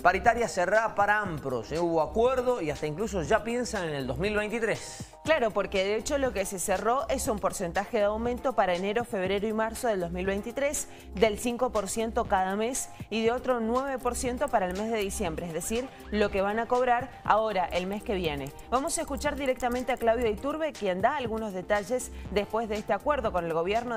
Paritaria cerrada para AMPROS, ¿eh? hubo acuerdo y hasta incluso ya piensan en el 2023. Claro, porque de hecho lo que se cerró es un porcentaje de aumento para enero, febrero y marzo del 2023 del 5% cada mes y de otro 9% para el mes de diciembre, es decir, lo que van a cobrar ahora el mes que viene. Vamos a escuchar directamente a Claudio Iturbe, quien da algunos detalles después de este acuerdo con el gobierno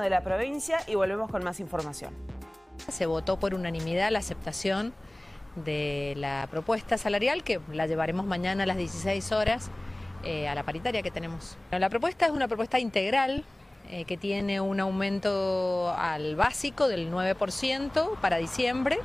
de la provincia y volvemos con más información. Se votó por unanimidad la aceptación de la propuesta salarial que la llevaremos mañana a las 16 horas eh, a la paritaria que tenemos. La propuesta es una propuesta integral eh, que tiene un aumento al básico del 9% para diciembre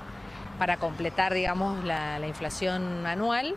para completar digamos la, inflación anual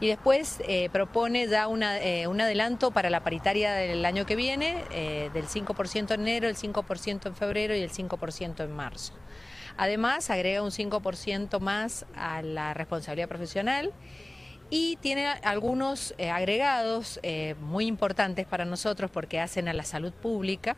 y después eh, propone ya un adelanto para la paritaria del año que viene del 5% en enero, el 5% en febrero y el 5% en marzo. Además, agrega un 5% más a la responsabilidad profesional y tiene algunos eh, agregados eh, muy importantes para nosotros porque hacen a la salud pública,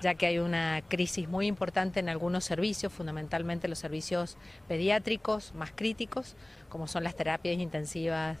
ya que hay una crisis muy importante en algunos servicios, fundamentalmente los servicios pediátricos más críticos, como son las terapias intensivas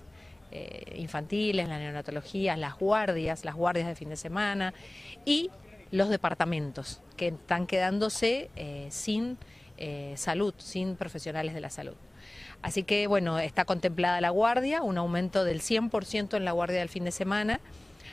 eh, infantiles, la neonatología, las guardias, las guardias de fin de semana y los departamentos que están quedándose sin eh, salud, sin profesionales de la salud. Así que, bueno, está contemplada la guardia, un aumento del 100% en la guardia del fin de semana,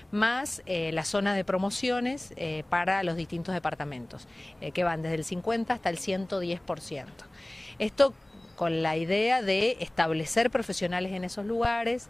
más eh, la zona de promociones eh, para los distintos departamentos, que van desde el 50 hasta el 110%. Esto con la idea de establecer profesionales en esos lugares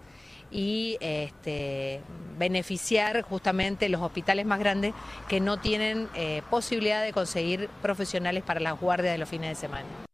y este, beneficiar justamente los hospitales más grandes que no tienen eh, posibilidad de conseguir profesionales para las guardias de los fines de semana.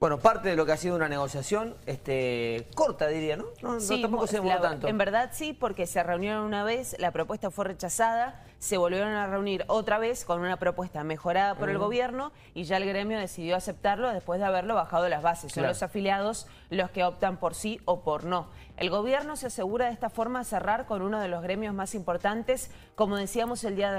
Bueno, parte de lo que ha sido una negociación este, corta, diría, ¿no? No, tampoco se demoró tanto. En verdad sí, porque se reunieron una vez, la propuesta fue rechazada, se volvieron a reunir otra vez con una propuesta mejorada por el gobierno y ya el gremio decidió aceptarlo después de haberlo bajado las bases. Son los afiliados los que optan por sí o por no. El gobierno se asegura de esta forma cerrar con uno de los gremios más importantes. Como decíamos el día de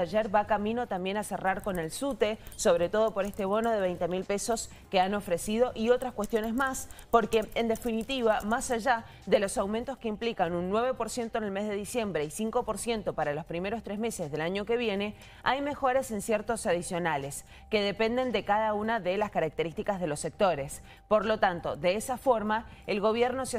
ayer, va camino también a cerrar con el SUTE, sobre todo por este bono de 20 mil pesos que han ofrecido y otras cuestiones más, porque en definitiva, más allá de los aumentos que implican un 9% en el mes de diciembre y 5% para los primeros tres meses del año que viene, hay mejoras en ciertos adicionales que dependen de cada una de las características de los sectores. Por lo tanto, de esa forma, el gobierno se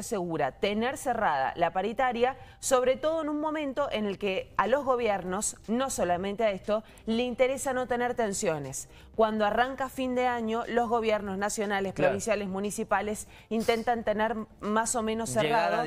asegura tener cerrada la paritaria, sobre todo en un momento en el que a los gobiernos, no solamente a esto, le interesa no tener tensiones. Cuando arranca fin de año, los gobiernos nacionales, provinciales, municipales intentan tener más o menos cerrado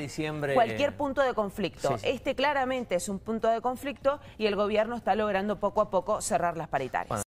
cualquier punto de conflicto. Este claramente es un punto de conflicto y el gobierno está logrando poco a poco cerrar las paritarias.